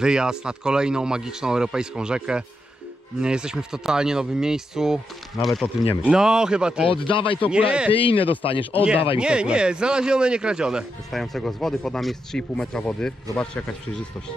wyjazd nad kolejną magiczną europejską rzekę. Jesteśmy w totalnie nowym miejscu. Nawet o tym nie myśl. No, chyba ty. Oddawaj to Nie. kulę, ty inne dostaniesz. Oddawaj nie, mi to nie, kulę. nie, znalezione, niekradzione. Wystającego z wody, pod nami jest 3,5 metra wody. Zobaczcie jakaś przejrzystość.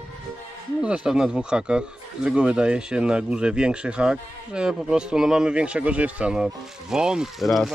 No, zestaw na dwóch hakach. Z reguły daje się na górze większy hak, że po prostu no, mamy większego żywca. No. Won! Raz.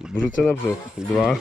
Wrzucę na brzuch. Dwa.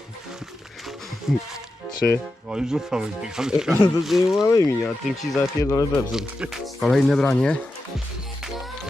Trzy. O, już rzucamy. To z tymi małymi, a tym ci zapierdolę webzor. Kolejne branie.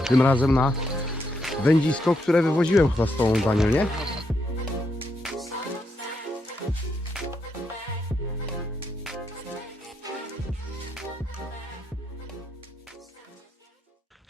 Tym razem na wędzisko, które wywoziłem chyba z tą Daniel, nie?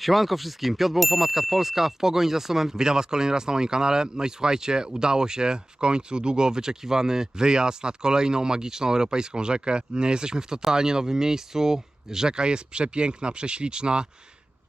Siemanko wszystkim, Piotr Bołfo, Polska, w pogoni za sumem. Witam Was kolejny raz na moim kanale. No i słuchajcie, udało się w końcu długo wyczekiwany wyjazd nad kolejną magiczną europejską rzekę. Jesteśmy w totalnie nowym miejscu. Rzeka jest przepiękna, prześliczna,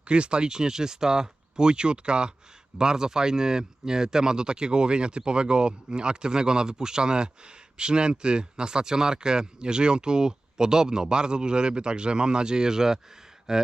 krystalicznie czysta, płyciutka. Bardzo fajny e, temat do takiego łowienia typowego, aktywnego na wypuszczane przynęty, na stacjonarkę. Żyją tu podobno bardzo duże ryby, także mam nadzieję, że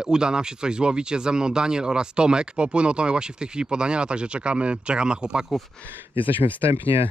uda nam się coś złowić. Jest ze mną Daniel oraz Tomek. Popłynął Tomek właśnie w tej chwili po Daniela, także czekamy, czekam na chłopaków. Jesteśmy wstępnie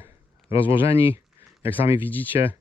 rozłożeni, jak sami widzicie.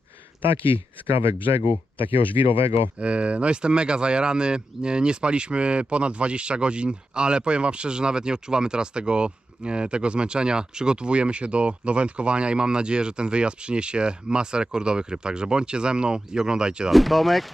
Taki skrawek brzegu, takiego żwirowego. E, No jestem mega zajarany. Nie, nie spaliśmy ponad 20 godzin, ale powiem Wam szczerze, że nawet nie odczuwamy teraz tego, e, tego zmęczenia. Przygotowujemy się do, do wędkowania i mam nadzieję, że ten wyjazd przyniesie masę rekordowych ryb. Także bądźcie ze mną i oglądajcie dalej. Tomek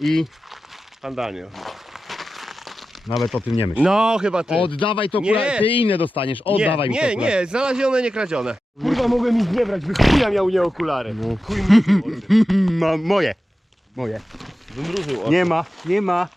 i Pan Daniel. nawet o tym nie myśl. No, chyba ty. Oddawaj to Nie. kulę, ty inne dostaniesz. Oddawaj nie, mi to nie, kulę. nie, znalezione, niekradzione. Kurwa, mogłem ich nie brać, by chuja miał nie okulary. No. Chuj mi Ma, moje. Moje. Wymrużył. Nie ma, nie ma.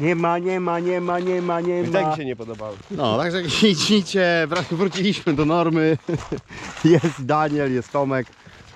Nie ma, nie ma, nie ma, nie ma, nie I tak ma. mi się nie podobały. No, także jak widzicie, wró- wróciliśmy do normy. Jest Daniel, jest Tomek.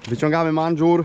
Wyciągamy manżur.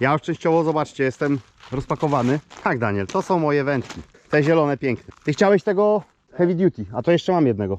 Ja już częściowo, zobaczcie, jestem rozpakowany. Tak, Daniel, to są moje wędki. Te zielone, piękne. Ty chciałeś tego Heavy Duty, a to jeszcze mam jednego.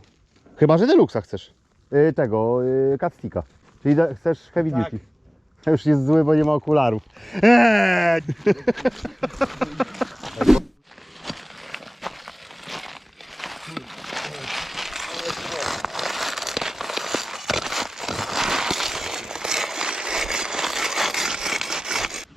Chyba, że Deluxa chcesz. Yy, tego, yy, Catsticka. Czyli chcesz Heavy Tak. Duty. To już jest zły, bo nie ma okularów. Eee!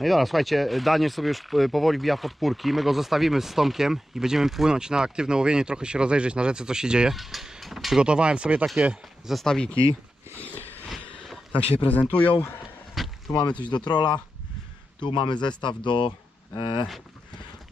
No i dobra, słuchajcie, Daniel sobie już e, powoli wbija podpórki. My go zostawimy z Tomkiem i będziemy płynąć na aktywne łowienie, trochę się rozejrzeć na rzece, co się dzieje. Przygotowałem sobie takie zestawiki. Tak się prezentują. Tu mamy coś do trolla. Tu mamy zestaw do, e,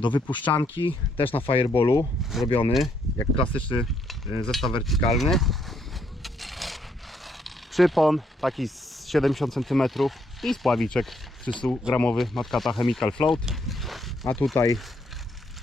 do wypuszczanki, też na fireballu zrobiony, jak klasyczny e, zestaw wertykalny. Przypon taki z 70 cm i spławiczek 300 gramowy Matkata Chemical Float. A tutaj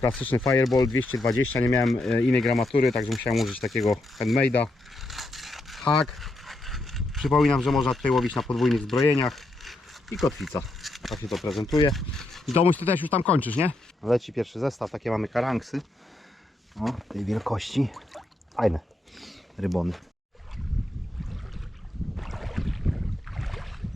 klasyczny Fireball 220, nie miałem e, innej gramatury, także musiałem użyć takiego handmade'a. Hak. Przypominam, że można tutaj łowić na podwójnych zbrojeniach i kotwica. Tak się to prezentuje. Domuś ty też już tam kończysz, nie? Leci pierwszy zestaw, takie mamy karanksy. O, tej wielkości. Fajne rybony.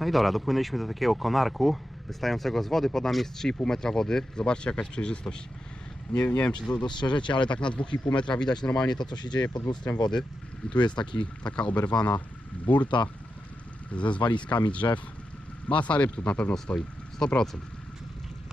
No i dobra, dopłynęliśmy do takiego konarku wystającego z wody. Pod nami jest 3,5 metra wody. Zobaczcie jakaś przejrzystość. Nie, nie wiem czy do- dostrzeżecie, ale tak na 2,5 metra widać normalnie to co się dzieje pod lustrem wody. I tu jest taki, taka oberwana burta ze zwaliskami drzew. Masa ryb tu na pewno stoi. 100%.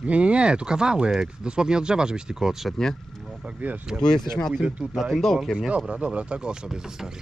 Nie, nie, nie, tu kawałek. Dosłownie od drzewa, żebyś tylko odszedł, nie? No tak wiesz. Bo tu jesteśmy nad pójdę tym- nad tym dołkiem, nie? Dobra, dobra, tak o sobie zostawię.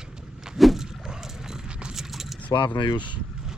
Sławne już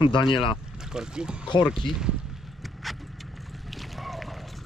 Daniela Korki? korki.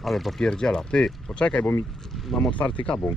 Ale to pierdziela. Ty, poczekaj, bo mi mam otwarty kabum.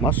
Masz?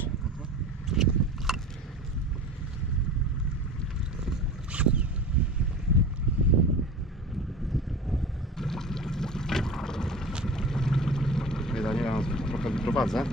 Daniela nas trochę wyprowadzę.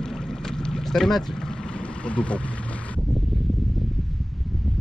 4 metry pod dupą.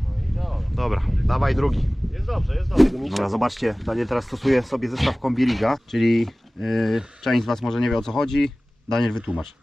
No i dobra. Dobra, dawaj drugi. Jest dobrze, jest dobrze. Dobra, zobaczcie, Daniel teraz stosuje sobie zestaw Kombiliga, czyli yy, część z Was może nie wie o co chodzi. Daniel wytłumacz.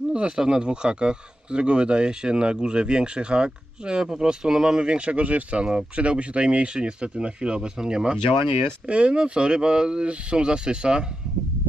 No zestaw na dwóch hakach. Z reguły daje się na górze większy hak, że po prostu no, mamy większego żywca. No, przydałby się tutaj mniejszy, niestety na chwilę obecną nie ma. I działanie jest, Y, No co, ryba y, są zasysa.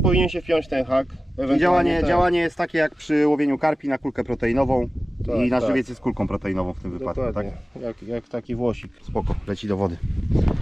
powinien się wpiąć ten hak. I działanie, ten. działanie jest takie jak przy łowieniu karpi na kulkę proteinową Tak, i na tak. żywiec jest kulką proteinową w tym wypadku, tak? Dokładnie, jak, jak taki włosik. Spoko, leci do wody.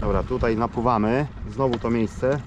Dobra, tutaj napływamy. Znowu to miejsce.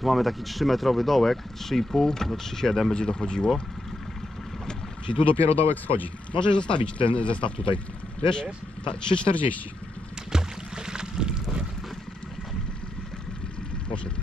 Tu mamy taki 3-metrowy dołek, 3,5 do 3,7 będzie dochodziło. Czyli tu dopiero dołek schodzi. Możesz zostawić ten zestaw tutaj. Wiesz? Ta, 3,40. Poszedł.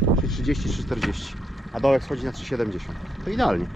3,30, 3,40. A dołek schodzi na 3,70. To idealnie.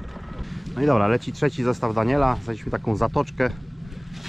No i dobra, leci trzeci zestaw Daniela. Znaleźliśmy taką zatoczkę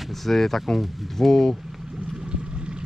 z taką dwu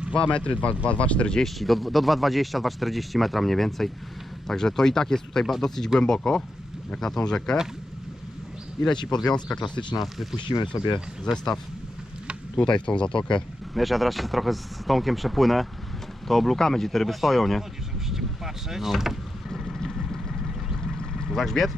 2 metry, 2,40 do, do 2,20, 2,40 metra mniej więcej. Także to i tak jest tutaj dosyć głęboko, jak na tą rzekę. I leci podwiązka klasyczna. Wypuścimy sobie zestaw tutaj w tą zatokę. Wiesz, ja teraz się trochę z Tomkiem przepłynę, to oblukamy, gdzie te ryby stoją, nie? No. Za grzbiet?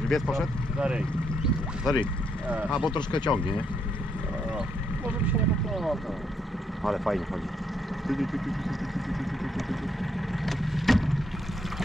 Grzbiet poszedł? Za ryj. A, bo troszkę ciągnie, nie? Może by się nie popłynął. Ale fajnie chodzi.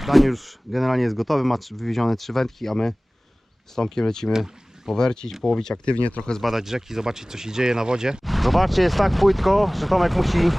Danie już generalnie jest gotowy, ma wywiezione trzy wędki, a my z Tomkiem lecimy powercić, połowić aktywnie, trochę zbadać rzeki, zobaczyć co się dzieje na wodzie. Zobaczcie, jest tak płytko, że Tomek musi,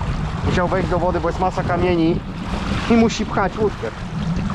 musiał wejść do wody, bo jest masa kamieni i musi pchać łódkę.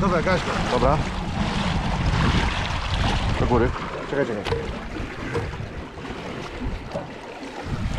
Dobra, go. Dobra. Do góry. Czekaj, czekaj.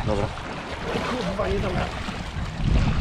Dobra. Kurwa, nie dam rady.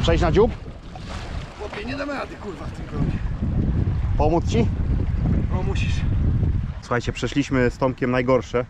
Przejść na dziób? Chłopie, nie dam rady, kurwa, w tym gronie. Pomóc Ci? No musisz. Słuchajcie, przeszliśmy z Tomkiem najgorsze.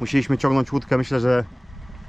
Musieliśmy ciągnąć łódkę, myślę, że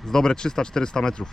z dobre 300-400 metrów.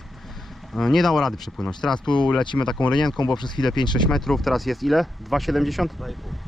E, Nie dało rady przepłynąć. Teraz tu lecimy taką rynienką, bo przez chwilę 5-6 metrów. Teraz jest ile? 2,70?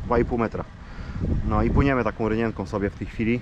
2,5 metra. No i płyniemy taką rynienką sobie w tej chwili.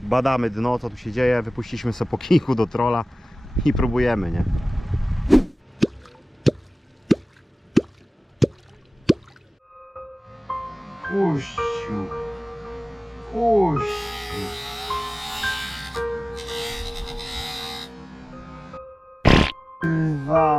Badamy dno, co tu się dzieje. Wypuściliśmy sobie po kijku do trola i próbujemy, nie? Puściu. Puściu.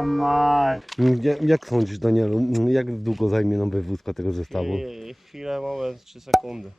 Mać. Jak, jak sądzisz, Danielu, jak długo zajmie nam wywózka tego zestawu? Ej, Chwilę, moment, 3 sekundy.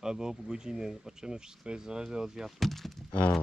Albo pół godziny, zobaczymy, wszystko jest zależy od wiatru. A,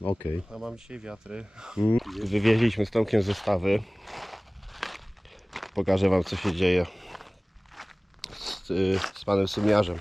okej. A mam dzisiaj wiatry. Mm. Wywieźliśmy z Tomkiem zestawy. Pokażę Wam co się dzieje z, y, z panem sumiarzem.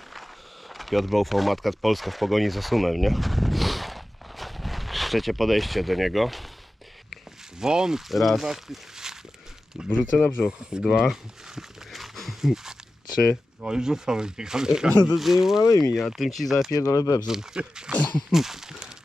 Piotr Bołfał, matka Polska w pogoni za sumem, nie? Trzecie podejście do niego. Won. Raz. Wrzucę na brzuch. Dwa. Trzy. O, już rzucamy. No to tymi małymi, a tym ci zapierdolę bebzon.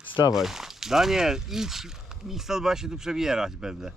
Stawaj. Daniel, idź mi stąd, bo ja się tu przebierać będę.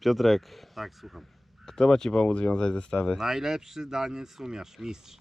Piotrek, Tak, słucham. kto ma ci pomóc związać zestawy? Najlepszy Daniel Sumiarz, mistrz.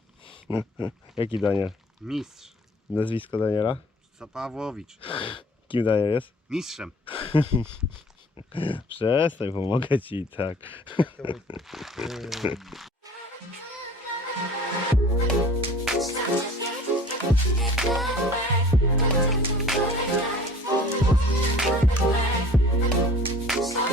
Jaki Daniel? Mistrz. Nazwisko Daniela? Pawłowicz. Kim Daniel jest? Mistrzem. Przestań, pomogę ci i tak.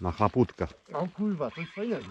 Na chlaputka. O kurwa, to jest fajnego.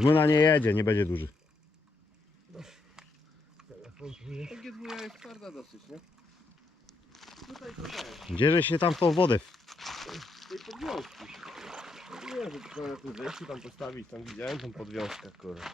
Z młyna nie jedzie, nie będzie duży. Takie dwuja jest twarda dosyć, nie? Gdzieże się tam w tą wodę? tej podwiązki. Nie, że tylko na tym wejściu tam postawić, tam widziałem tą podwiązkę, kurwa.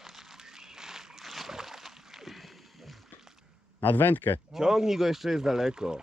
Nad wędkę. Ciągnij go, jeszcze jest daleko.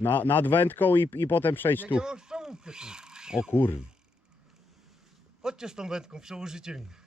Na, nad wędką i, i potem przejść tu. O kur... Chodźcie z tą wędką, przełożycie mi.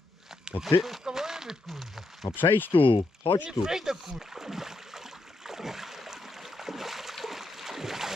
To ty... To jest kawałek, kurwa. No przejdź tu. Chodź Nie tu. przejdę, kurwa.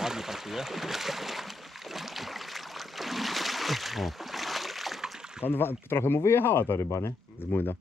Ładnie pasuje. Tam dwa, trochę mu wyjechała ta ryba, nie? Z młyna.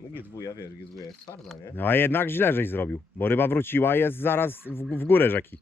No G2, wiesz, G2 jest twarda, nie? No a jednak źle żeś zrobił, bo ryba wróciła jest zaraz w, w górę rzeki.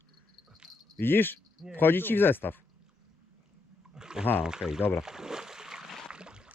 Widzisz? Nie, Wchodzi tu. ci w zestaw. Aha, okej, dobra.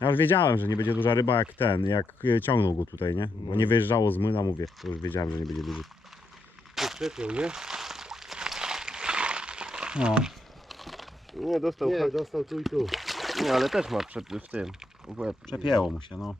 Ja już wiedziałem, że nie będzie duża ryba jak ten, jak e, ciągnął go tutaj, nie? Bo nie wyjeżdżało z młyna, mówię. To już wiedziałem, że nie będzie duży. Przepiął, nie? No. Nie, dostał Nie, hak. dostał tu i tu. Nie, ale też ma przep w tym. W łeb. Przepięło mu się, no.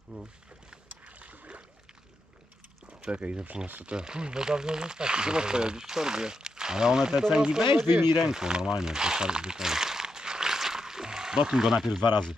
Czekaj, że przyniosę te. No dawno wystarczy. Zobacz to ja gdzieś w torbie. Ale one te to cęgi na weź wyjmij 120. ręką normalnie. wystarczy do tego. Dotknij go najpierw dwa razy.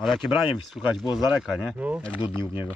Ale jakie branie słuchać było z daleka, nie? No. Jak dudnił w niego.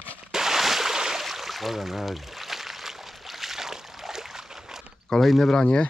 Kolejne branie.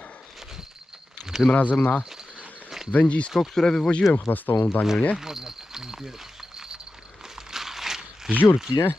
Tym razem na wędzisko, które wywoziłem chyba z tą Daniel, nie? Z dziurki, nie?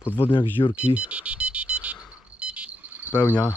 Podwodniak z dziurki. Pełnia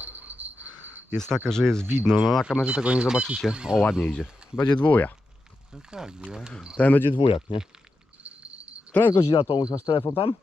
jest taka, że jest widno. No na kamerze tego nie zobaczycie. O, ładnie idzie. Będzie dwuja. No tak, bo ja wiem. Ten będzie dwujak, nie? Która jest godzina to? Masz telefon tam?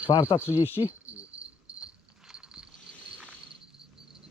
Czwarta trzydzieści?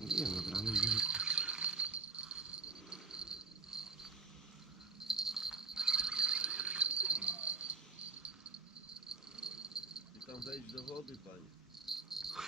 Nie no, bramy Tam wejść do wody, panie.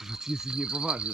No ty jesteś niepoważny.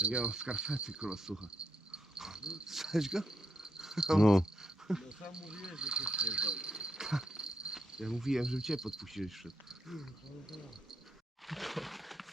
Jak ja mam skarpety, kurwa, słucha. Słyszałeś go? No. No sam mówiłeś, że cię sprawdzali. Ja mówiłem, żeby cię podpuścić już wszedł.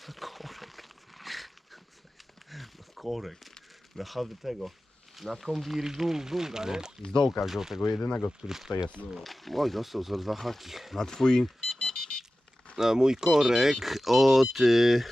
Na korek. Na korek. Na chawy tego. Na kombi rigunga, nie? Z dołka wziął tego jedynego, który tutaj jest. No. Oj, dostał za dwa haki. Na twój... Na mój korek od y,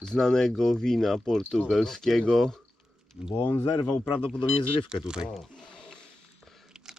znanego wina portugalskiego. Bo on zerwał prawdopodobnie zrywkę tutaj. O.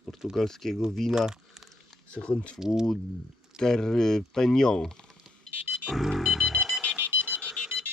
Portugalskiego wina Secondwuter Penion.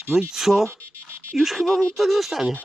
No i co? Już chyba mu tak zostanie.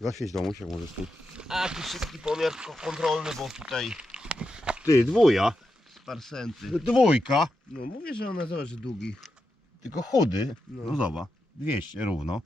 Zaświeć domuś, jak możesz tu. A tu wszystki pomiar kontrolny, bo tutaj Ty, dwuja. parsenty. Dwójka. No mówię, że ona że długi. Tylko chudy. No. No zobacz. 200 równo.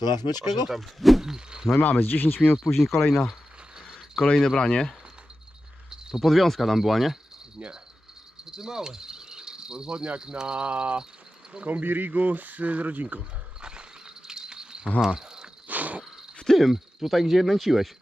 Co na smyczkę tam No i mamy, z 10 minut później kolejna, kolejne branie. To podwiązka tam była, nie? Nie. To ty małe. Podwodniak na kombirigu z, rodzinką. Aha. W tym, tutaj gdzie nęciłeś.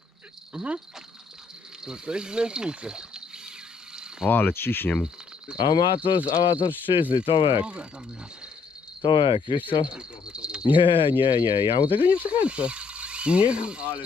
To, to jest wnętrznicy. O, ale ciśnie mu. Amator z amatorszczyzny, Tomek. Dobra, tam wyjadę. Tomek, wiesz co? Nie, nie, nie, ja mu tego nie przekręcę. Niech, Ale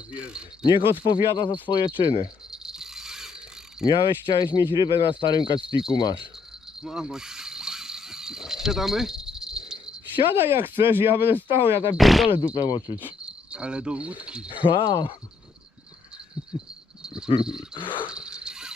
niech odpowiada za swoje czyny. Miałeś, chciałeś mieć rybę na starym kacpiku, masz. Mam gość. Siadamy? Siadaj jak chcesz, ja będę stał, ja tam pierdolę dupę moczyć. Ale do łódki. A.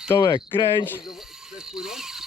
Tomek, kręć,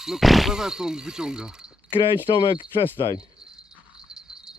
No kurwa, to on wyciąga. kręć Tomek, przestań.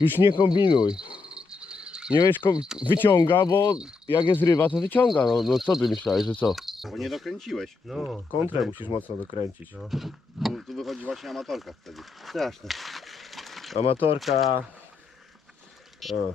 Już nie kombinuj. Nie wiesz, kom- wyciąga, bo jak jest ryba, to wyciąga. No, no co ty myślałeś, że co? Bo nie dokręciłeś. No, kontrę musisz mocno dokręcić. Tu, tu wychodzi właśnie amatorka wtedy. Straszne. Amatorka. O.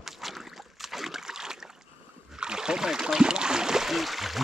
Tomek, tam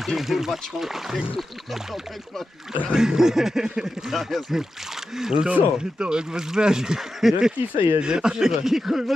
Nie kurwa ciągnie, kurwa, Tomek ma... Zamiast... No co? To jak bez weź. Jak kise jedzie, da. kurwa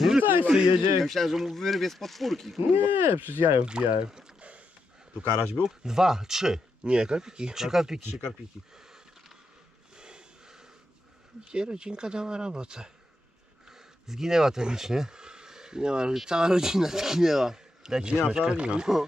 No tak się Ja jedzie. myślałem, że mu wyrwie z podpórki, kurwa. Nie, przecież ja ją wbijałem. Tu karaś był? Dwa, trzy. Nie, karpiki. Trzy karpiki. Trzy karpiki. Gdzie rodzinka dała robotę. Zginęła tragicznie. Zginęła, cała rodzina zginęła. Dajcie rodzina. No.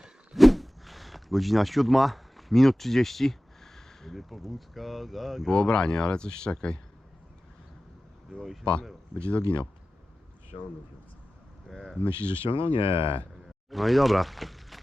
Godzina siódma, minut 30. Kiedy powódka zagra. Było branie, ale coś czekaj. Było i się Pa, zmyło. będzie doginął. Ściągnął się. Nie. Myślisz, że ściągnął? Nie. No i dobra.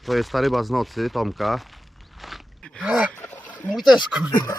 To jest ta ryba z nocy, Tomka. Mój też kurwa.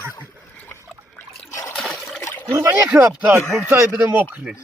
Kurwa nie chlap tak, bo cały będę mokry.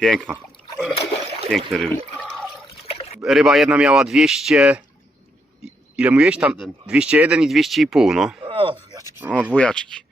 Piękna. Piękne ryby. Ryba jedna miała 200... i- Ile mówiłeś tam? Jeden. 201 i 200,5 no. O, wiatki. O, dwójaczki.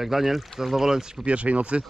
Jak Daniel, zadowolony jesteś po pierwszej nocy?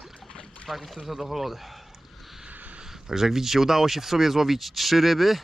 Tak, jestem zadowolony. Także jak widzicie, udało się w sobie złowić trzy ryby.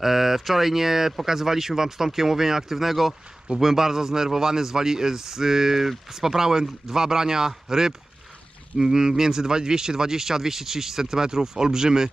E, wczoraj nie pokazywaliśmy Wam z Tomkiem łowienia aktywnego, bo byłem bardzo zdenerwowany. Zwali, e, z, y, spaprałem dwa brania ryb mm, między dwa- 220 a 230 cm, olbrzymy.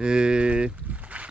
Y,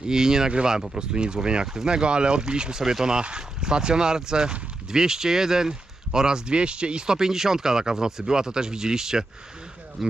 I nie nagrywałem po prostu nic łowienia aktywnego, ale odbiliśmy sobie to na stacjonarce 201 oraz 200 i 150 taka w nocy była, to też widzieliście.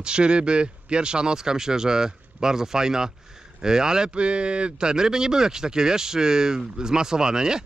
Trzy ryby, pierwsza nocka myślę, że bardzo fajna. Y, Ale y, ten ryby nie były jakieś takie, wiesz, y, zmasowane, nie?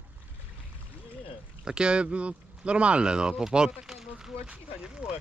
Takie no, normalne, no. Po, po,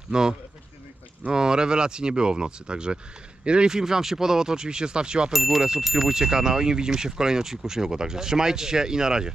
No. no, rewelacji nie było w nocy, także jeżeli film Wam się podobał, to oczywiście stawcie łapę w górę, subskrybujcie kanał i widzimy się w kolejnym odcinku niedługo, także trzymajcie się i na razie.